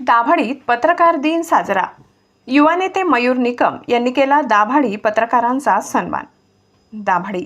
दाभाडीत पत्रकार दिन साजरा. युवा नेते मयूर निकम यांनी केला दाभाडी पत्रकारांचा सन्मान. दाभाडी.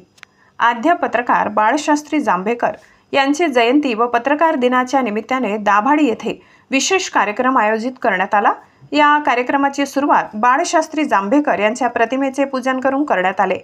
आद्य पत्रकार बाळशास्त्री जांभेकर यांची जयंती व पत्रकार दिनाच्या निमित्ताने दाभाडी येथे विशेष कार्यक्रम आयोजित करण्यात आला. या कार्यक्रमाची सुरुवात बाळशास्त्री जांभेकर यांच्या प्रतिमेचे पूजन करून करण्यात आले.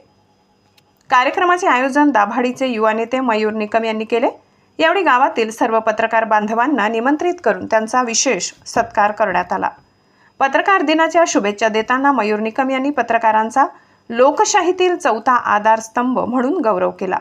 कार्यक्रमाचे आयोजन दाभाडीचे युवा नेते मयूर निकम यांनी केले. यावेळी गावातील सर्व पत्रकार बांधवांना निमंत्रित करून त्यांचा विशेष सत्कार करण्यात आला. पत्रकार दिनाच्या शुभेच्छा देताना मयूर निकम यांनी पत्रकारांचा लोकशाहीतील चौथा आधारस्तंभ म्हणून गौरव केला.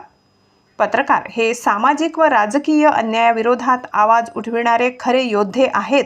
पत्रकार हे सामाजिक व राजकीय अन्यायाविरोधात आवाज उठविणारे खरे योद्धे आहेत.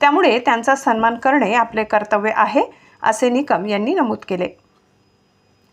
त्यामुळे त्यांचा सन्मान करणे आपले कर्तव्य आहे असे निकम यांनी नमूद केले.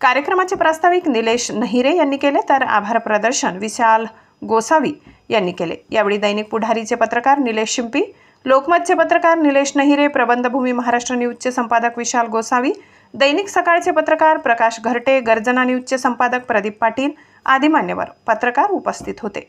कार्यक्रमाचे प्रास्ताविक निलेश नहिरे यांनी केले तर आभार प्रदर्शन विशाल गोसावी यांनी केले. यावेळी दैनिक पुढारीचे पत्रकार निलेश शिंपी लोकमतचे पत्रकार निलेश नहिरे प्रबंधभूमी महाराष्ट्र न्यूजचे संपादक विशाल गोसावी दैनिक सकाळचे पत्रकार प्रकाश घरटे गर्जना न्यूजचे संपादक प्रदीप पाटील आदी मान्यवर पत्रकार उपस्थित होते.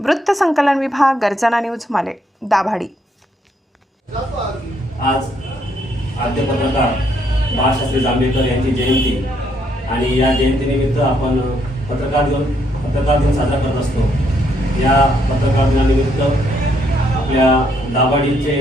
वृत्त संकलन विभाग गर्जना न्यूज माले दाभाडी. आज आद्य पत्रकार बाळशास्त्री जांभेकर यांची जयंती आणि या जयंतीनिमित्त आपण पत्रकार दिन पत्रकार दिन साजरा करत असतो. या पत्रकार दिनानिमित्त आपल्या दाभाडीचे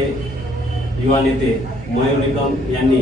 युवा नेते मयूर निकम यांनी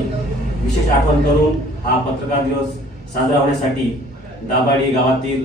विशेष आठवण करून हा पत्रकार दिवस साजरा होण्यासाठी दाभाडी गावातील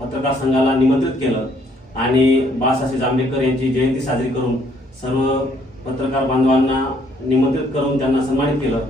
पत्रकार संघाला निमंत्रित केलं आणि बाळासाहेब जांभेकर यांची जयंती साजरी करून सर्व पत्रकार बांधवांना निमंत्रित करून त्यांना सन्मानित केलं.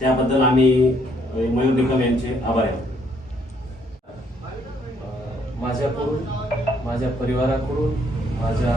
त्याबद्दल आम्ही मयूर निकम यांचे आभार आहे माझ्याकडून माझ्या परिवाराकडून माझ्या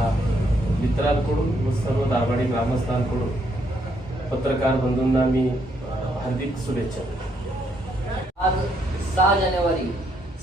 मित्रांकडून व सर्व दाभाडी ग्रामस्थांकडून पत्रकार बंधूंना मी हार्दिक शुभेच्छा आज सहा जानेवारी.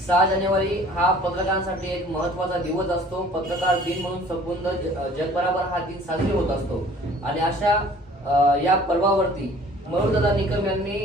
सहा जानेवारी हा पत्रकारांसाठी एक महत्त्वाचा दिवस असतो. पत्रकार दिन म्हणून संपूर्ण जगभरावर हा दिन साजरी होत असतो. आणि अशा या पर्वावरती मयूरदादा निकम यांनी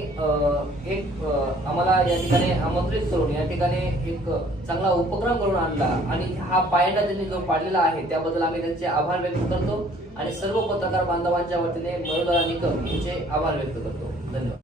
एक आम्हाला या ठिकाणी आमंत्रित करून या ठिकाणी एक चांगला उपक्रम करून आणला. आणि हा पायंडा त्यांनी जो पाडलेला आहे त्याबद्दल आम्ही त्यांचे आभार व्यक्त करतो. आणि सर्व पत्रकार बांधवांच्या वतीने मयूरदादा निकम यांचे आभार व्यक्त करतो. धन्यवाद.